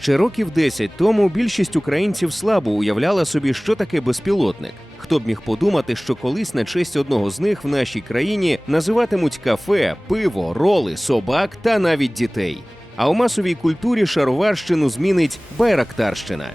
Ще років 10 тому більшість українців слабо уявляла собі, що таке безпілотник. Хто б міг подумати, що колись на честь одного з них в нашій країні називатимуть кафе, пиво, роли, собак та навіть дітей. А у масовій культурі шароварщину змінить байрактарщина.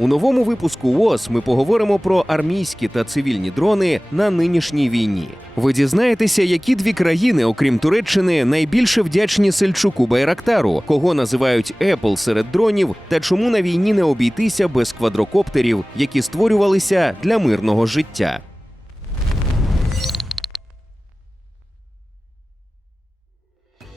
У новому випуску ВОЗ ми поговоримо про армійські та цивільні дрони на нинішній війні. Ви дізнаєтеся, які дві країни, окрім Туреччини, найбільше вдячні Сельчуку Байрактару, кого називають Apple серед дронів, та чому на війні не обійтися без квадрокоптерів, які створювалися для мирного життя.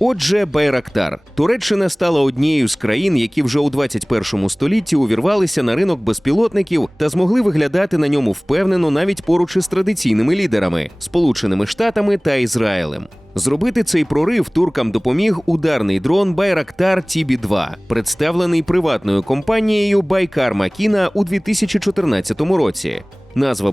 Отже, Байрактар. Туреччина стала однією з країн, які вже у 21 столітті увірвалися на ринок безпілотників та змогли виглядати на ньому впевнено навіть поруч із традиційними лідерами Сполученими Штатами та Ізраїлем. Зробити цей прорив туркам допоміг ударний дрон Байрактар TB-2, представлений приватною компанією Байкар Макіна у 2014 році. Назва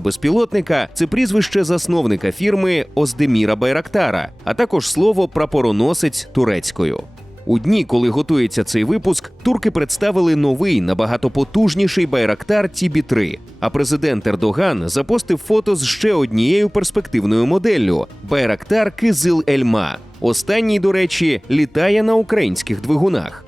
безпілотника це прізвище засновника фірми Оздеміра Байрактара, а також слово прапороносець турецькою. У дні, коли готується цей випуск, турки представили новий набагато потужніший Байрактар TB3, А президент Ердоган запостив фото з ще однією перспективною моделлю Байрактар Кизил Ельма. Останній, до речі, літає на українських двигунах.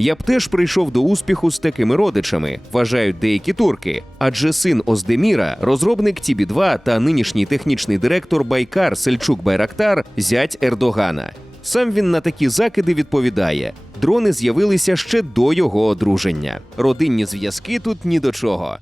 Я б теж прийшов до успіху з такими родичами, вважають деякі турки. Адже син Оздеміра, розробник Тібі 2 та нинішній технічний директор Байкар Сельчук Байрактар, зять Ердогана. Сам він на такі закиди відповідає: дрони з'явилися ще до його одруження. Родинні зв'язки тут ні до чого.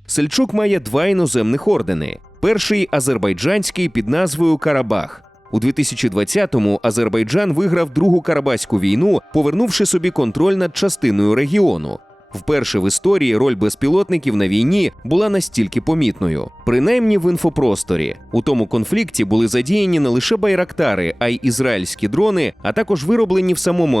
Сельчук має два іноземних ордени: перший азербайджанський під назвою Карабах. У 2020-му Азербайджан виграв другу Карабаську війну, повернувши собі контроль над частиною регіону. Вперше в історії роль безпілотників на війні була настільки помітною, принаймні в інфопросторі. У тому конфлікті були задіяні не лише байрактари, а й ізраїльські дрони, а також вироблені в самому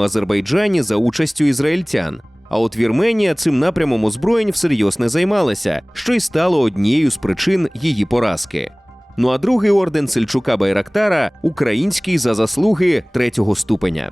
Азербайджані за участю ізраїльтян. А от Вірменія цим напрямом озброєнь всерйоз не займалася, що й стало однією з причин її поразки. Ну а другий орден Сельчука Байрактара український за заслуги третього ступеня.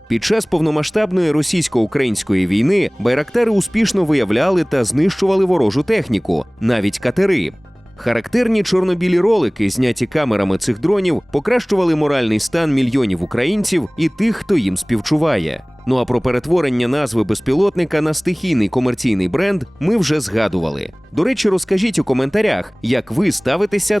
Під час повномасштабної російсько-української війни байрактари успішно виявляли та знищували ворожу техніку, навіть катери. Характерні чорнобілі ролики, зняті камерами цих дронів, покращували моральний стан мільйонів українців і тих, хто їм співчуває. Ну а про перетворення назви безпілотника на стихійний комерційний бренд ми вже згадували. До речі, розкажіть у коментарях, як ви ставитеся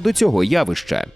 до цього явища.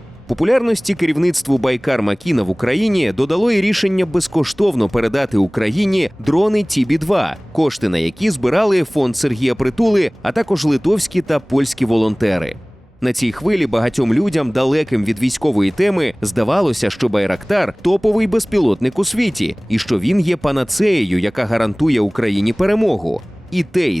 Популярності керівництву Байкар Макіна в Україні додало і рішення безкоштовно передати Україні дрони TB-2, кошти на які збирали фонд Сергія Притули, а також литовські та польські волонтери. На цій хвилі багатьом людям, далеким від військової теми, здавалося, що Байрактар топовий безпілотник у світі, і що він є панацеєю, яка гарантує Україні перемогу. І те, і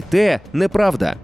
те неправда.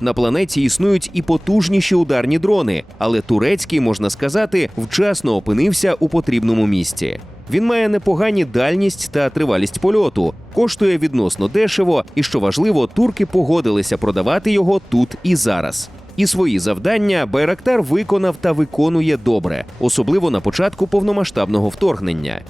На планеті існують і потужніші ударні дрони, але турецький, можна сказати, вчасно опинився у потрібному місці. Він має непогані дальність та тривалість польоту, коштує відносно дешево, і що важливо, турки погодилися продавати його тут і зараз. І свої завдання Байрактар виконав та виконує добре, особливо на початку повномасштабного вторгнення.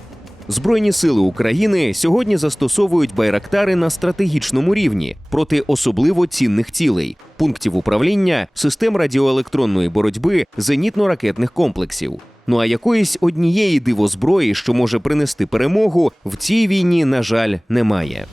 Збройні сили України сьогодні застосовують байрактари на стратегічному рівні проти особливо цінних цілей, пунктів управління, систем радіоелектронної боротьби, зенітно-ракетних комплексів. Ну а якоїсь однієї дивозброї, що може принести перемогу, в цій війні, на жаль, немає.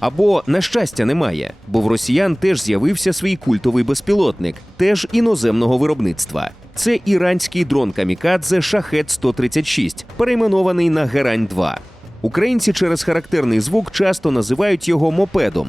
Або на щастя немає, бо в росіян теж з'явився свій культовий безпілотник, теж іноземного виробництва. Це іранський дрон Камікадзе Шахет 136, перейменований на Герань 2 Українці через характерний звук часто називають його мопедом.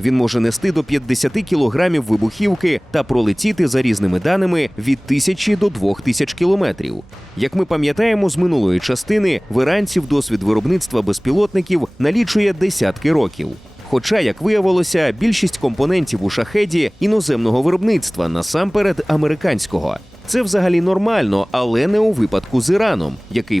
Він може нести до 50 кілограмів вибухівки та пролетіти за різними даними від тисячі до двох тисяч кілометрів. Як ми пам'ятаємо з минулої частини, в іранців досвід виробництва безпілотників налічує десятки років. Хоча, як виявилося, більшість компонентів у шахеді іноземного виробництва, насамперед американського. Це взагалі нормально, але не у випадку з Іраном, який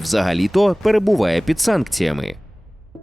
взагалі-то перебуває під санкціями.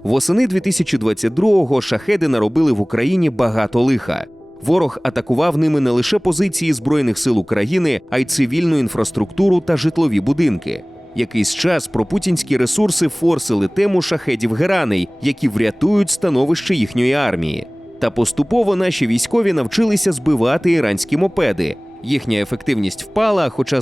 Восени 2022-го шахеди наробили в Україні багато лиха. Ворог атакував ними не лише позиції Збройних сил України, а й цивільну інфраструктуру та житлові будинки. Якийсь час пропутінські ресурси форсили тему шахедів Гераней, які врятують становище їхньої армії. Та поступово наші військові навчилися збивати іранські мопеди. Їхня ефективність впала, хоча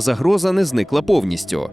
загроза не зникла повністю.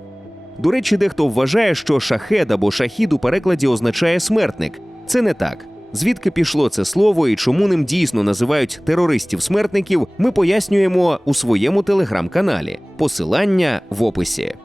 До речі, дехто вважає, що шахед або шахід у перекладі означає смертник. Це не так. Звідки пішло це слово і чому ним дійсно називають терористів-смертників, ми пояснюємо у своєму телеграм-каналі. Посилання в описі.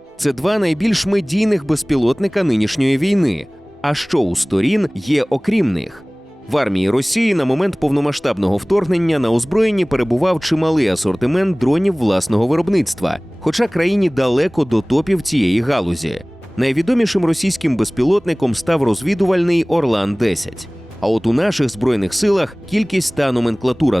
Це два найбільш медійних безпілотника нинішньої війни. А що у сторін є окрім них? В армії Росії на момент повномасштабного вторгнення на озброєнні перебував чималий асортимент дронів власного виробництва, хоча країні далеко до топів цієї галузі. Найвідомішим російським безпілотником став розвідувальний Орлан 10 А от у наших збройних силах кількість та номенклатура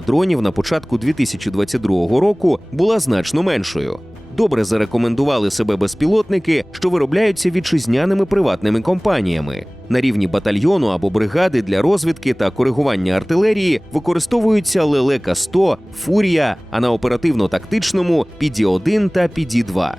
дронів на початку 2022 року була значно меншою. Добре зарекомендували себе безпілотники, що виробляються вітчизняними приватними компаніями. На рівні батальйону або бригади для розвідки та коригування артилерії використовуються Лелека 100 Фурія, а на оперативно-тактичному PD-1 та PD-2.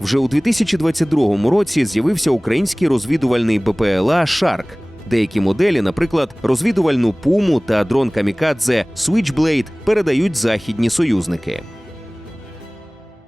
Вже у 2022 році з'явився український розвідувальний БПЛА Шарк. Деякі моделі, наприклад, розвідувальну пуму та дрон Камікадзе Switchblade, передають західні союзники.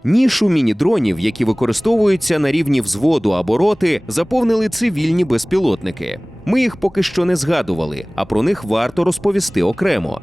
Нішу міні-дронів, які використовуються на рівні взводу або роти, заповнили цивільні безпілотники. Ми їх поки що не згадували, а про них варто розповісти окремо.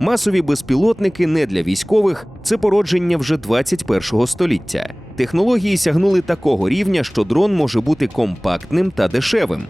Масові безпілотники не для військових це породження вже 21-го століття. Технології сягнули такого рівня, що дрон може бути компактним та дешевим.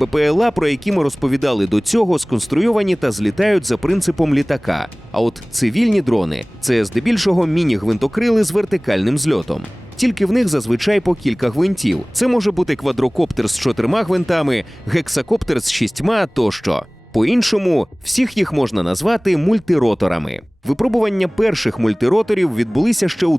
БПЛА, про які ми розповідали до цього, сконструйовані та злітають за принципом літака. А от цивільні дрони це здебільшого міні-гвинтокрили з вертикальним зльотом. Тільки в них зазвичай по кілька гвинтів. Це може бути квадрокоптер з чотирма гвинтами, гексакоптер з шістьма тощо. По-іншому, всіх їх можна назвати мультироторами. Випробування перших мультироторів відбулися ще у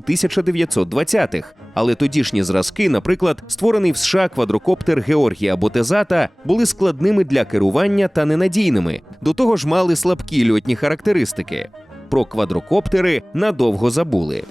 1920-х, але тодішні зразки, наприклад, створений в США квадрокоптер Георгія Ботезата, були складними для керування та ненадійними. До того ж, мали слабкі льотні характеристики. Про квадрокоптери надовго забули.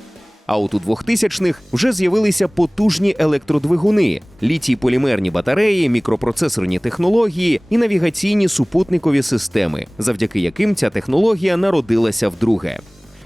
А от у 2000-х вже з'явилися потужні електродвигуни, літій полімерні батареї, мікропроцесорні технології і навігаційні супутникові системи, завдяки яким ця технологія народилася вдруге.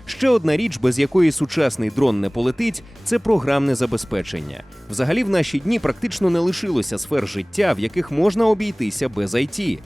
Ще одна річ, без якої сучасний дрон не полетить, це програмне забезпечення. Взагалі, в наші дні практично не лишилося сфер життя, в яких можна обійтися без IT.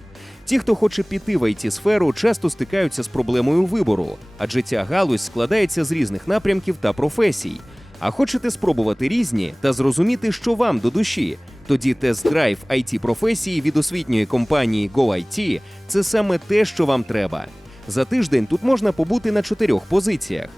Ті, хто хоче піти в it сферу, часто стикаються з проблемою вибору, адже ця галузь складається з різних напрямків та професій. А хочете спробувати різні та зрозуміти, що вам до душі? Тоді тест-драйв it професії від освітньої компанії GoIT – це саме те, що вам треба. За тиждень тут можна побути на чотирьох позиціях: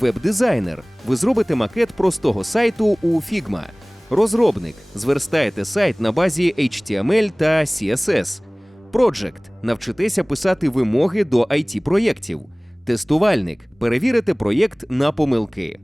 веб-дизайнер. Ви зробите макет простого сайту у Figma. Розробник зверстаєте сайт на базі HTML та CSS. Project – навчитеся писати вимоги до it проєктів. Тестувальник перевірите проєкт на помилки.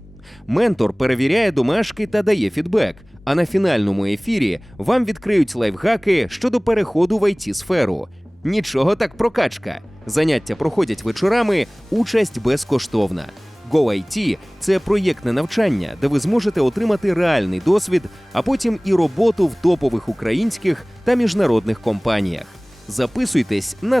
Ментор перевіряє домашки та дає фідбек. А на фінальному ефірі вам відкриють лайфхаки щодо переходу в it сферу. Нічого так прокачка. Заняття проходять вечорами, участь безкоштовна. GoIT – це проєктне навчання, де ви зможете отримати реальний досвід, а потім і роботу в топових українських та міжнародних компаніях. Записуйтесь на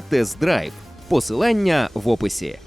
тест-драйв. Посилання в описі.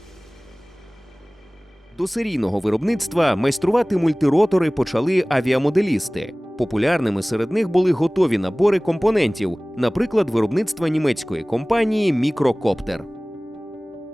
До серійного виробництва майструвати мультиротори почали авіамоделісти. Популярними серед них були готові набори компонентів, наприклад, виробництва німецької компанії Мікрокоптер.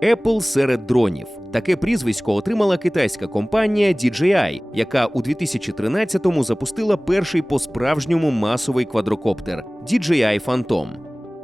Apple серед дронів. Таке прізвисько отримала китайська компанія DJI, яка у 2013-му запустила перший по-справжньому масовий квадрокоптер DJI Phantom.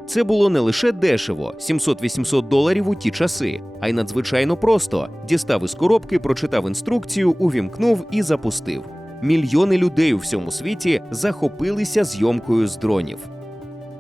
Це було не лише дешево 700-800 доларів у ті часи, а й надзвичайно просто. Дістав із коробки, прочитав інструкцію, увімкнув і запустив. Мільйони людей у всьому світі захопилися зйомкою з дронів.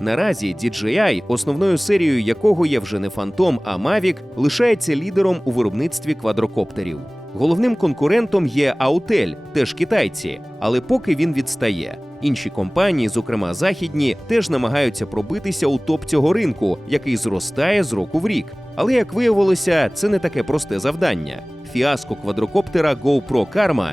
Наразі DJI, основною серією якого є вже не Phantom, а Mavic, лишається лідером у виробництві квадрокоптерів. Головним конкурентом є Аутель, теж китайці, але поки він відстає. Інші компанії, зокрема західні, теж намагаються пробитися у топ цього ринку, який зростає з року в рік. Але як виявилося, це не таке просте завдання. Фіаско квадрокоптера GoPro Karma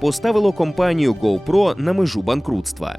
поставило компанію GoPro на межу банкрутства.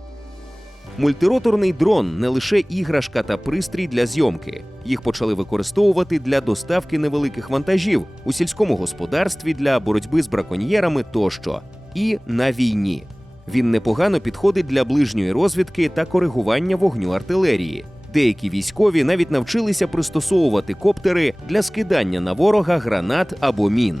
Мультироторний дрон не лише іграшка та пристрій для зйомки. Їх почали використовувати для доставки невеликих вантажів у сільському господарстві для боротьби з браконьєрами тощо. І на війні. Він непогано підходить для ближньої розвідки та коригування вогню артилерії. Деякі військові навіть навчилися пристосовувати коптери для скидання на ворога гранат або мін.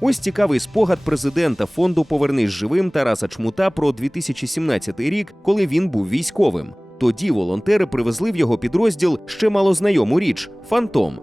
Ось цікавий спогад президента фонду Повернись живим Тараса Чмута про 2017 рік, коли він був військовим. Тоді волонтери привезли в його підрозділ ще малознайому річ фантом.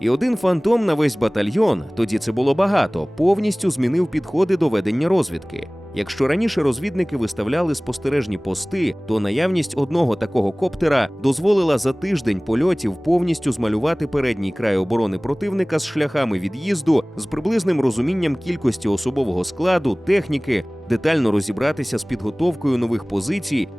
І один фантом на весь батальйон, тоді це було багато, повністю змінив підходи до ведення розвідки. Якщо раніше розвідники виставляли спостережні пости, то наявність одного такого коптера дозволила за тиждень польотів повністю змалювати передній край оборони противника з шляхами від'їзду, з приблизним розумінням кількості особового складу, техніки, детально розібратися з підготовкою нових позицій,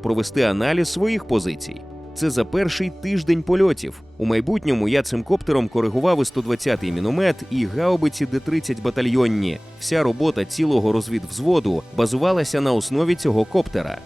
провести аналіз своїх позицій. Це за перший тиждень польотів. У майбутньому я цим коптером коригував і 120-й міномет, і гаубиці Д-30 батальйонні. Вся робота цілого розвідвзводу базувалася на основі цього коптера.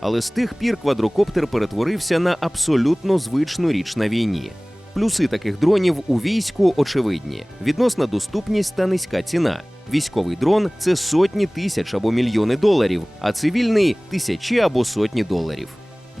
Але з тих пір квадрокоптер перетворився на абсолютно звичну річ на війні. Плюси таких дронів у війську очевидні: відносна доступність та низька ціна. Військовий дрон це сотні тисяч або мільйони доларів, а цивільний тисячі або сотні доларів.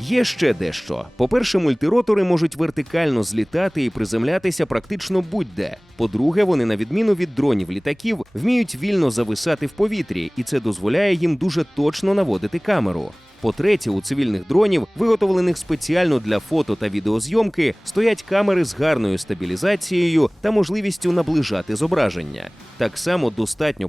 Є ще дещо. По-перше, мультиротори можуть вертикально злітати і приземлятися практично будь-де. По-друге, вони, на відміну від дронів літаків, вміють вільно зависати в повітрі, і це дозволяє їм дуже точно наводити камеру. По-третє, у цивільних дронів, виготовлених спеціально для фото та відеозйомки, стоять камери з гарною стабілізацією та можливістю наближати зображення. Так само достатньо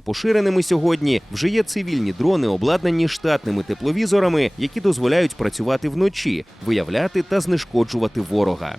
поширеними сьогодні вже є цивільні дрони, обладнані штатними тепловізорами, які дозволяють працювати вночі, виявляти та знешкоджувати ворога.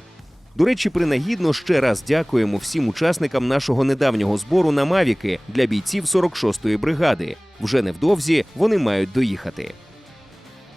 До речі, принагідно ще раз дякуємо всім учасникам нашого недавнього збору на Мавіки для бійців 46-ї бригади. Вже невдовзі вони мають доїхати.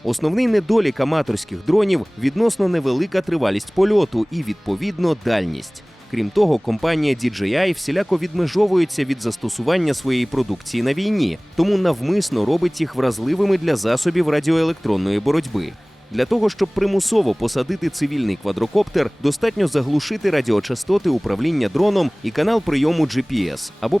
Основний недолік аматорських дронів відносно невелика тривалість польоту і відповідно дальність. Крім того, компанія DJI всіляко відмежовується від застосування своєї продукції на війні, тому навмисно робить їх вразливими для засобів радіоелектронної боротьби. Для того, щоб примусово посадити цивільний квадрокоптер, достатньо заглушити радіочастоти управління дроном і канал прийому GPS, або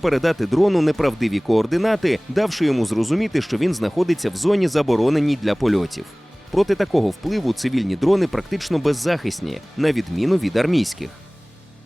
передати дрону неправдиві координати, давши йому зрозуміти, що він знаходиться в зоні забороненій для польотів. Проти такого впливу цивільні дрони практично беззахисні, на відміну від армійських.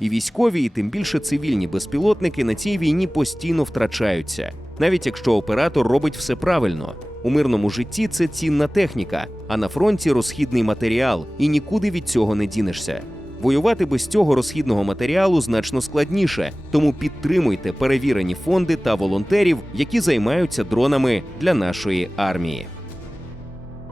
І військові, і тим більше цивільні безпілотники на цій війні постійно втрачаються, навіть якщо оператор робить все правильно. У мирному житті це цінна техніка, а на фронті розхідний матеріал, і нікуди від цього не дінешся. Воювати без цього розхідного матеріалу значно складніше, тому підтримуйте перевірені фонди та волонтерів, які займаються дронами для нашої армії.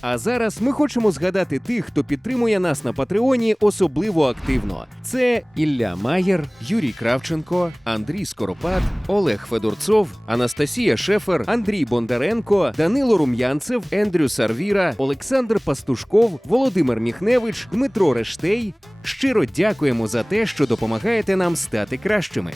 А зараз ми хочемо згадати тих, хто підтримує нас на Патреоні особливо активно. Це Ілля Маєр, Юрій Кравченко, Андрій Скоропад, Олег Федорцов, Анастасія Шефер, Андрій Бондаренко, Данило Рум'янцев, Ендрю Сарвіра, Олександр Пастушков, Володимир Міхневич, Дмитро Рештей. Щиро дякуємо за те, що допомагаєте нам стати кращими.